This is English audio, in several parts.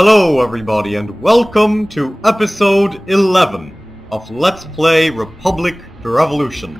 Hello everybody and welcome to episode 11 of Let's Play Republic the Revolution.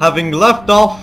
Having left off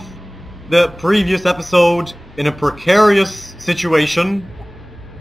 the previous episode in a precarious situation,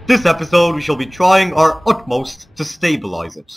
this episode we shall be trying our utmost to stabilize it.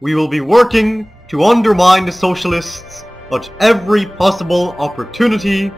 We will be working to undermine the socialists at every possible opportunity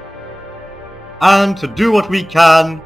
and to do what we can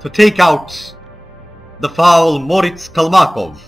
to take out the foul Moritz Kalmakov,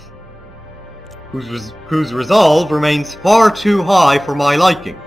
whose, res whose resolve remains far too high for my liking.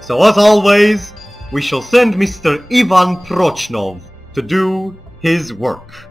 So as always, we shall send Mr. Ivan Prochnov to do his work.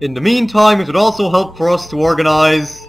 In the meantime, it would also help for us to organize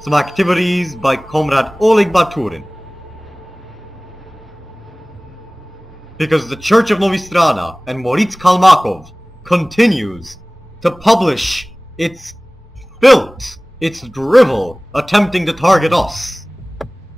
some activities by Comrade Oleg Baturin. Because the Church of Novistrana and Moritz Kalmakov continues to publish its filth, its drivel, attempting to target us.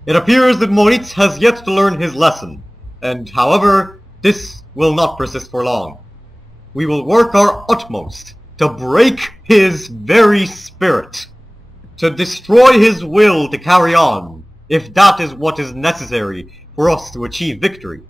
It appears that Moritz has yet to learn his lesson, and however, this will not persist for long. We will work our utmost to break his very spirit, to destroy his will to carry on, if that is what is necessary for us to achieve victory.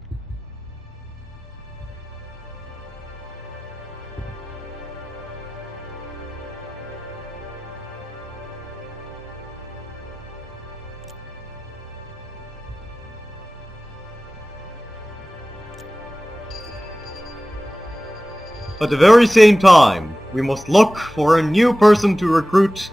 At the very same time, we must look for a new person to recruit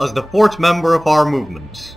as the fourth member of our movement.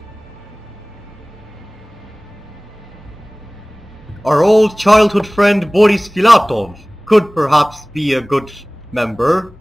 Our old childhood friend Boris Filatov could perhaps be a good member.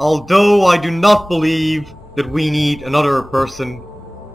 Although I do not believe that we need another person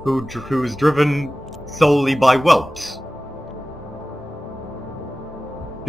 who, who is driven solely by wealth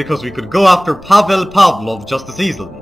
because we could go after Pavel Pavlov just as easily.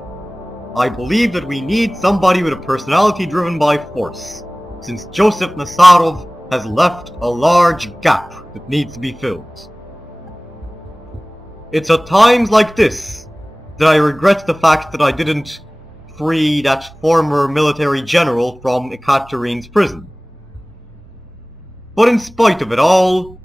I believe that we need somebody with a personality driven by force, since Joseph Nazarov has left a large gap that needs to be filled. It's at times like this that I regret the fact that I didn't free that former military general from Ekaterine's prison. But in spite of it all,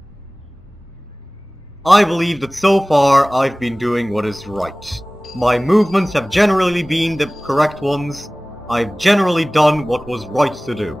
I believe that so far I've been doing what is right. My movements have generally been the correct ones. I've generally done what was right to do.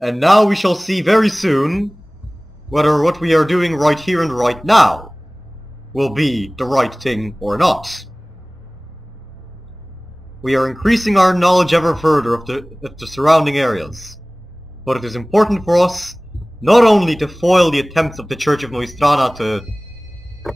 And now we shall see very soon whether what we are doing right here and right now will be the right thing or not we are increasing our knowledge ever further of the, of the surrounding areas. But it is important for us not only to foil the attempts of the Church of Novistrana to,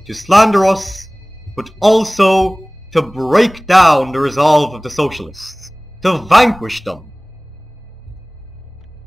to slander us, but also to break down the resolve of the Socialists, to vanquish them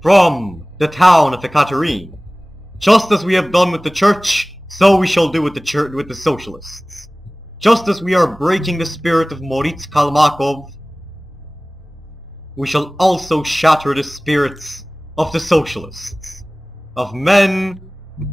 from the town of Ekaterine. Just as we have done with the Church, so we shall do with the Church with the Socialists. Just as we are breaking the spirit of Moritz Kalmakov, we shall also shatter the spirits of the socialists, of men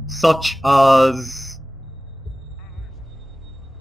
such as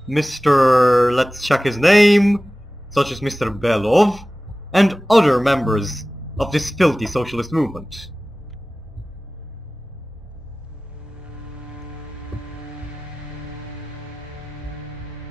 Mr. let's check his name, such as Mr. Belov, and other members of this filthy socialist movement.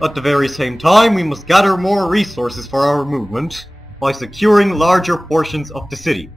At the very same time, we must gather more resources for our movement by securing larger portions of the city.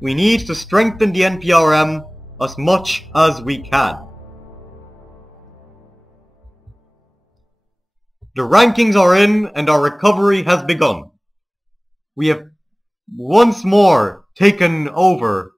We need to strengthen the NPRM as much as we can. The rankings are in and our recovery has begun. We have once more taken over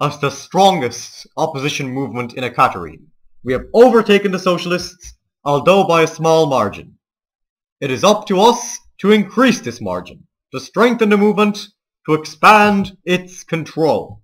as the strongest opposition movement in Ekaterine. We have overtaken the socialists although by a small margin. It is up to us to increase this margin, to strengthen the movement, to expand its control.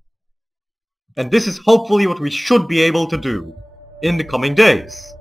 And this is hopefully what we should be able to do in the coming days.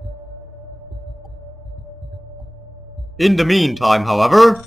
In the meantime, however,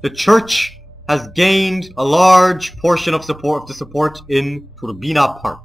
the church has gained a large portion of support of the support in Turbina Park.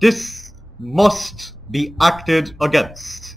This must be acted against.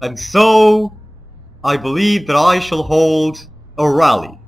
And so, I believe that I shall hold a rally.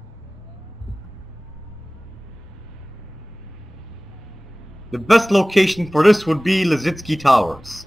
The best location for this would be Lizitsky Towers,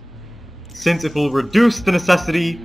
since it will reduce the necessity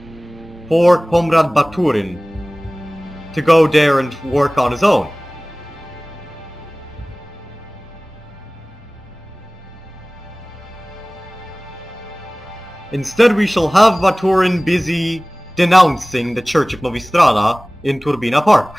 for Comrade Baturin to go there and work on his own. Instead we shall have Baturin busy denouncing the Church of Novistrana in Turbina Park.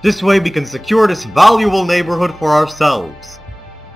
This way we can secure this valuable neighborhood for ourselves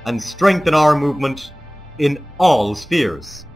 and strengthen our movement in all spheres.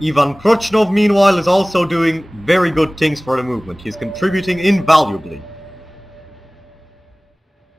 Ivan Prochnov, meanwhile, is also doing very good things for the movement. He is contributing invaluably.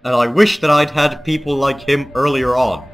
And I wish that I'd had people like him earlier on.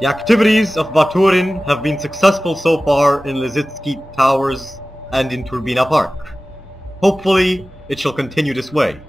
The activities of Baturin have been successful so far in Lizitsky Towers and in Turbina Park. Hopefully, it shall continue this way.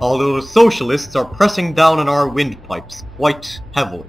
Although the socialists are pressing down on our windpipes quite heavily.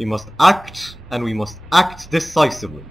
We must act, and we must act decisively.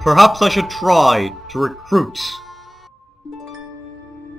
Perhaps I should try to recruit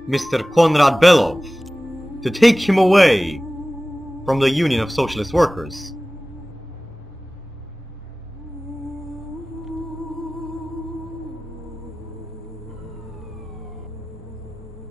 Mr. Konrad Belov to take him away from the Union of Socialist Workers.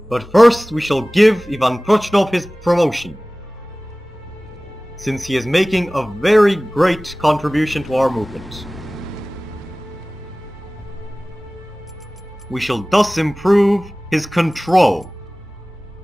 But first we shall give Ivan Prochnov his promotion, since he is making a very great contribution to our movement. we shall thus improve his control.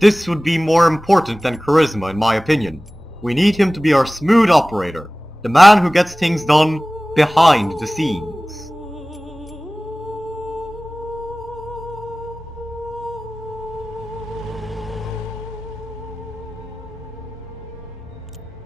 This would be more important than charisma in my opinion. We need him to be our smooth operator, the man who gets things done behind the scenes.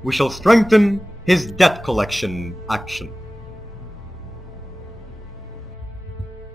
We shall strengthen his debt collection action.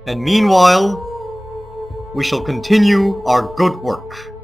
And meanwhile, we shall continue our good work.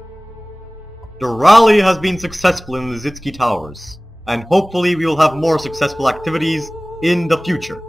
The rally has been successful in the Zitsky Towers, and hopefully we will have more successful activities in the future.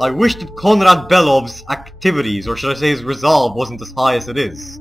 I wish that Konrad Belov's activities, or should I say his resolve, wasn't as high as it is.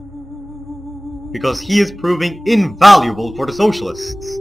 Because he is proving invaluable for the Socialists.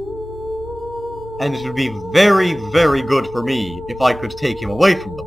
And it would be very, very good for me if I could take him away from them.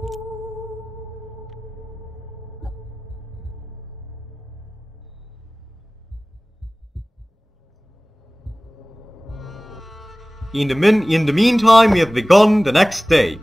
In the, min in the meantime, we have begun the next day.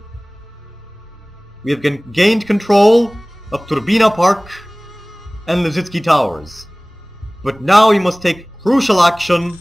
We have gained control of Turbina Park and Lizitsky Towers. But now we must take crucial action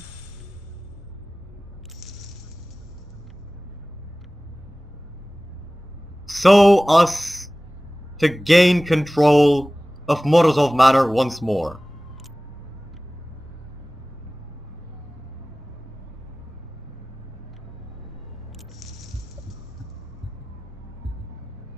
so as to gain control of Morozov Manor once more.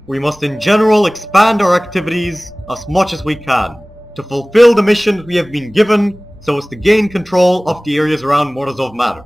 We must in general expand our activities as much as we can to fulfill the mission we have been given so as to gain control of the areas around Morozov Manor.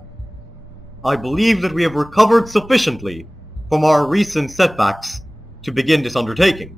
I believe that we have recovered sufficiently from our recent setbacks to begin this undertaking.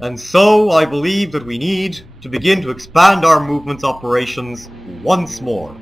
And so I believe that we need to begin to expand our movement's operations once more.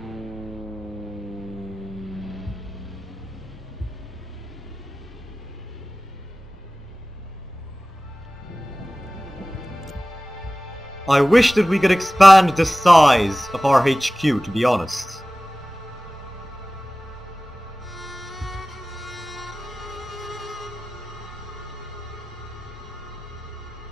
I wish that we could expand the size of our HQ, to be honest.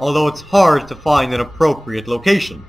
Although it's hard to find an appropriate location.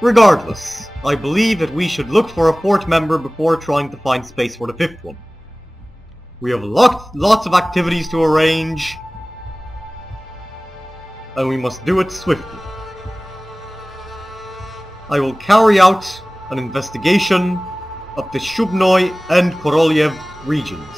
Regardless, I believe that we should look for a fourth member before trying to find space for the fifth one. We have lots, lots of activities to arrange, and we must do it swiftly. I will carry out an investigation of the Shubnoy and Korolyev regions.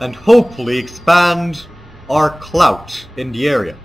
And hopefully expand our clout in the area.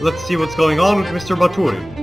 Let's see what's going on with Mr. Baturin.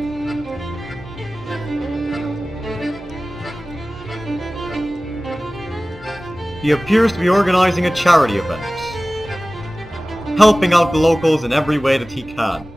He appears to be organizing a charity event, helping out the locals in every way that he can.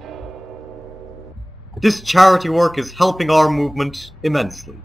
This charity work is helping our movement immensely.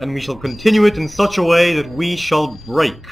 And we shall continue it in such a way that we shall break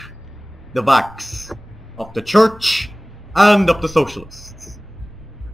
the backs of the church and of the socialists.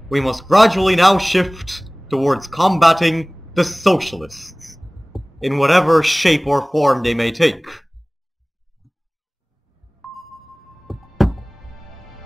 We must gradually now shift towards combating the socialists in whatever shape or form they may take.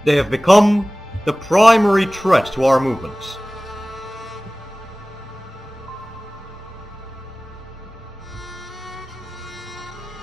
They have become the primary threat to our movements.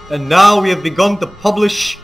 And now we have begun to publish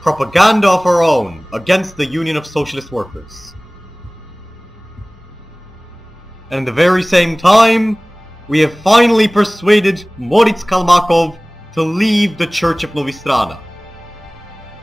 propaganda of our own against the Union of Socialist Workers. And at the very same time, we have finally persuaded Moritz Kalmakov to leave the Church of Novistrana.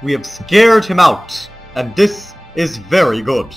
We have scared him out, and this is very good.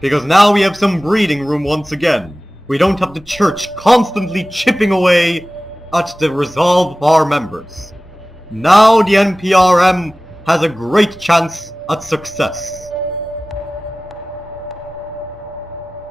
Because now we have some breathing room once again. We don't have the church constantly chipping away at the resolve of our members. Now the NPRM has a great chance at success.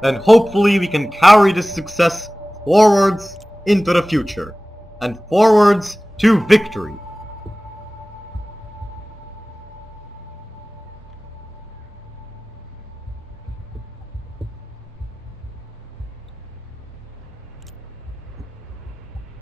And hopefully we can carry this success forwards into the future, and forwards to victory.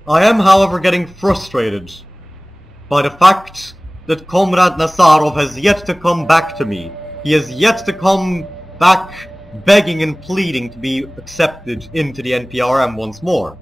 I am, however, getting frustrated by the fact that Comrade Nazarov has yet to come back to me. He has yet to come back begging and pleading to be accepted into the NPRM once more.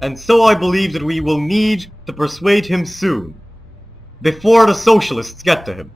And so I believe that we will need to persuade him soon, before the socialists get to him.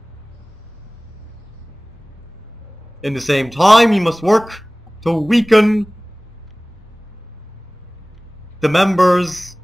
In the same time, he must work to weaken the members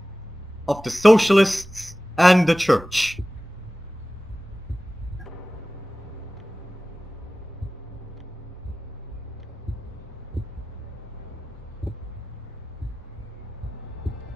of the socialists and the church.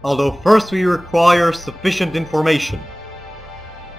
Although first we require sufficient information,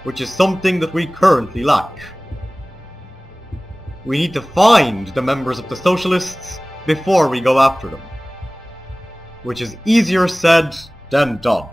which is something that we currently lack. We need to find the members of the Socialists before we go after them, which is easier said than done.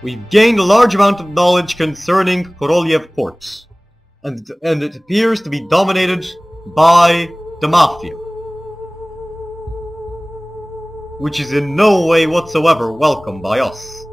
We've gained a large amount of knowledge concerning Korolyev port, and, and it appears to be dominated by the Mafia. Which is in no way whatsoever welcome by us.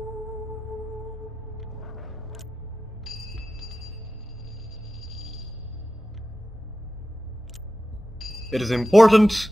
It is important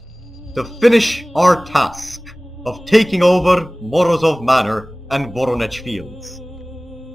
to finish our task of taking over Morozov Manor and Voronezh Fields.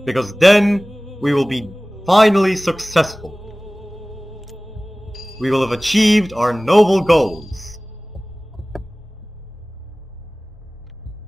Because then we will be finally successful we will have achieved our noble goals.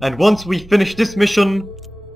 And once we finish this mission,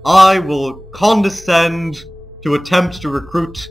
I will condescend to attempt to recruit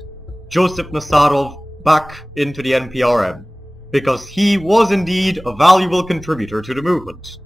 Joseph Nazarov back into the NPRM, because he was indeed a valuable contributor to the movement,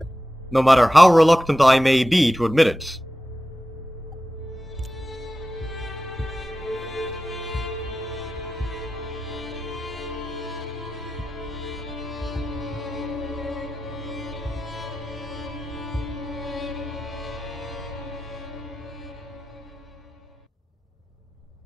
no matter how reluctant I may be to admit it.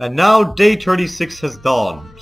And now day 36 has dawned.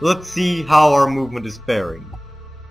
Let's see how our movement is faring.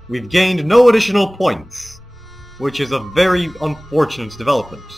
We've gained no additional points, which is a very unfortunate development.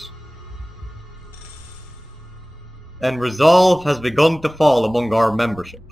And resolve has begun to fall among our membership.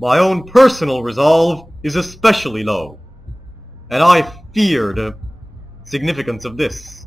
My own personal resolve is especially low, and I fear the significance of this.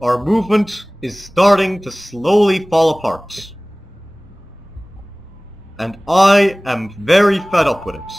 Our movement is starting to slowly fall apart. And I am very fed up with it.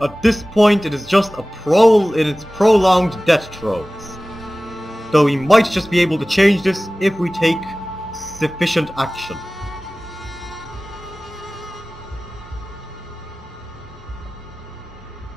At this point it is just a pro in its prolonged death throes. Though we might just be able to change this if we take sufficient action.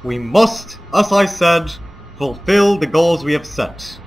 We must, as I said, fulfill the goals we have set.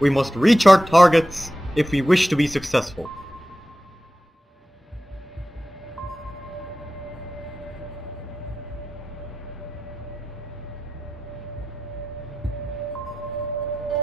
We must reach our targets if we wish to be successful.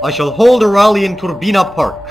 I shall hold a rally in Turbina Park,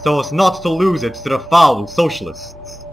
so as not to lose it to the foul socialists.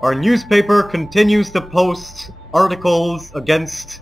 Our newspaper continues to post articles against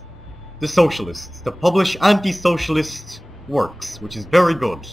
the socialists, to publish anti-socialist works, which is very good.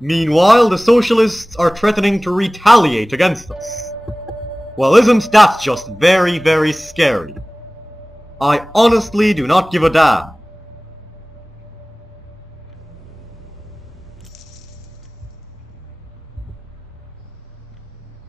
Meanwhile, the socialists are threatening to retaliate against us. Well, isn't that just very, very scary? I honestly do not give a damn.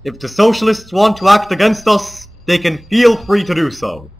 If the socialists want to act against us, they can feel free to do so.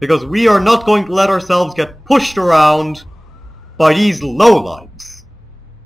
Because we are not going to let ourselves get pushed around by these lowlives.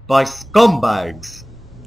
By scumbags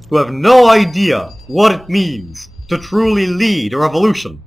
who have no idea what it means to truly lead a revolution.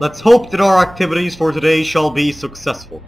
Let's hope that our activities for today shall be successful.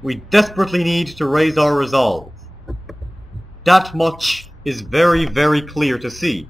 We desperately need to raise our resolve. That much is very, very clear to see.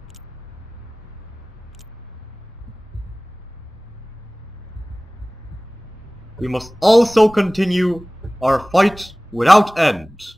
We must also continue our fight without end.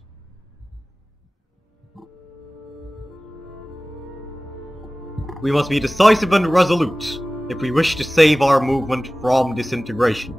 We must be decisive and resolute if we wish to save our movement from disintegration.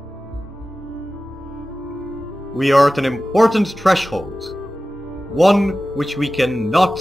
We are at an important threshold, one which we cannot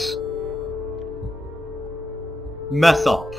mess up.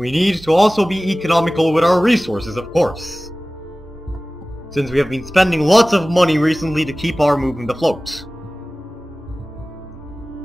We need to also be economical with our resources, of course. Since we have been spending lots of money recently to keep our movement afloat.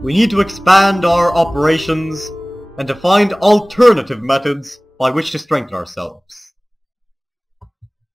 We need to expand our operations and to find alternative methods by which to strengthen ourselves.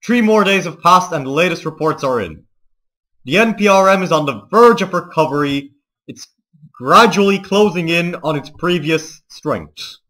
Three more days have passed and the latest reports are in. The NPRM is on the verge of recovery. It's gradually closing in on its previous strength.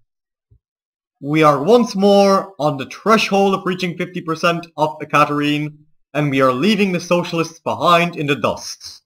We are once more on the threshold of reaching 50% of Ekaterine, and we are leaving the socialists behind in the dust.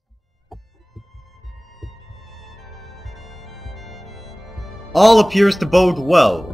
All appears to bode well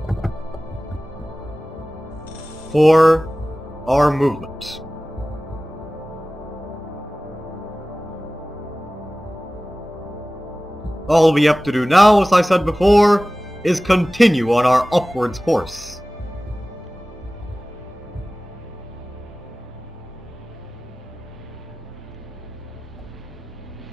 for our movement. All we have to do now, as I said before, is continue on our upwards course.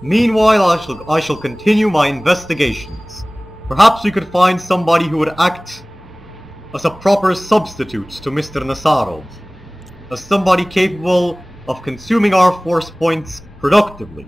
Meanwhile, I shall, I shall continue my investigations. Perhaps we could find somebody who would act as a proper substitute to Mr. Nazarov, As somebody capable of consuming our force points productively.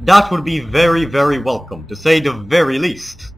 That would be very, very welcome, to say the very least.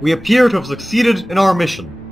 We appear to have succeeded in our mission.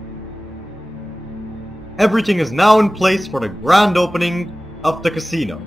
Everything is now in place for the grand opening of the casino.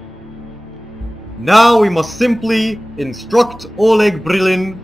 Now we must simply instruct Oleg Brilin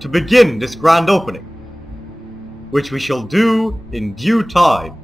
to begin this grand opening, which we shall do in due time.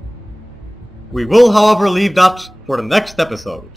We will however leave that for the next episode.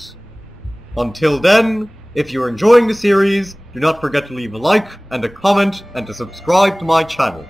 Until then, if you're enjoying the series, do not forget to leave a like and a comment and to subscribe to my channel.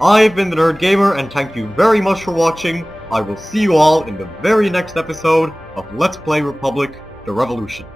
I've been the Nerd Gamer and thank you very much for watching. I will see you all in the very next episode of Let's Play Republic The Revolution.